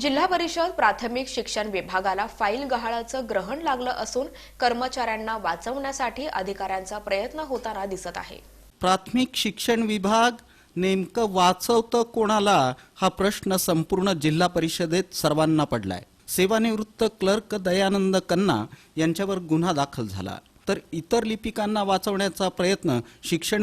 जिल्हा परिषद प्राथमिक शिक्षण विभागाला फाईल गहाळाचं ग्रहण लागलं असून कर्मचाऱ्यांना वाचवण्यासाठी अधिकाऱ्यांचा प्रयत्न होताना दिसत आहे. प्राथमिक शिक्षण विभाग नेमकं वाचवतं कोणाला हा प्रश्न संपूर्ण जिल्हा परिषदेत सर्वांना पडलाय. सेवानिवृत्त क्लर्क दयानंद कन्ना यांच्यावर गुन्हा दाखल झाला. तर इतर लिपिकांना वाचवण्याचा प्रयत्न शिक्षण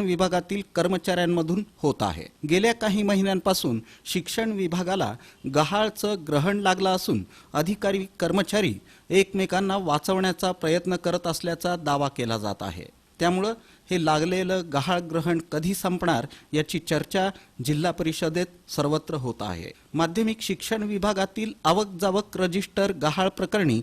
विभागातील कर्मचाऱ्यांमधून होत आहे. गेल्या काही महिन्यांपासून शिक्षण विभागाला गहाळचं ग्रहण लागलं असून अधिकारी कर्मचारी एकमेकांना वाचवण्याचा प्रयत्न करत असल्याचा दावा केला जात आहे. त्यामुळं हे लागलेलं गहाळ ग्रहण कधी संपणार याची चर्चा जिल्हा परिषदेत सर्वत्र होत आहे. माध्यमिक शिक्षण विभागातील आवक जावक रजिस्टर गहाळ प्रकरणी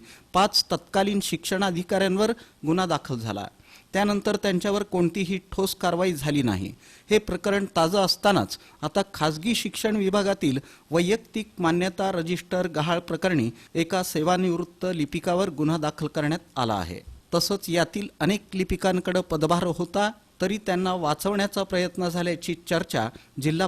पाच तत्कालीन शिक्षणाधिकाऱ्यांवर गुन्हा दाखल झाला. त्यानंतर त्यांच्यावर कोणतीही ठोस कारवाई झाली नाही. हे प्रकरण ताजं असतानाच आता खासगी शिक्षण विभागातील वैयक्तिक मान्यता रजिस्टर गहाळ प्रकरणी एका सेवानिवृत्त लिपिकावर गुन्हा दाखल करण्यात आला आहे. तसंच यातील अनेक लिपिकांकडे पदभार होता तरी त्यांना वाचवण्याचा प्रयत्न झाल्याची चर्चा जिल्हा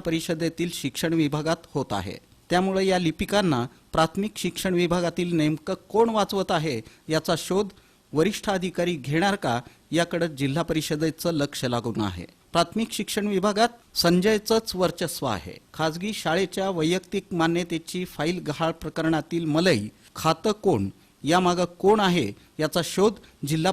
परिषदेतील शिक्षण विभागात होत आहे. त्यामुळे या लिपिकांना प्राथमिक शिक्षण विभागातील नेमकं कोण वाचवत आहे याचा शोध वरिष्ठ अधिकारी घेणार का याकडे जिल्हा परिषदेचं लक्ष लागून आहे. प्राथमिक शिक्षण विभागात संजयचंच वर्चस्व आहे. खाजगी शाळेच्या वैयक्तिक मान्यतेची फाईल गहाळ प्रकरणातील मलई खातं कोण यामागं कोण आहे याचा शोध जिल्हा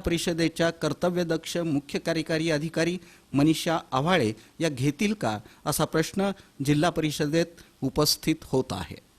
परिषदेच्या कर्तव्यदक्ष मुख्य कार्यकारी अधिकारी मनीषा आव्हाळे या घेतील का? असा प्रश्न जिल्हा परिषदेत उपस्थित होत आहे.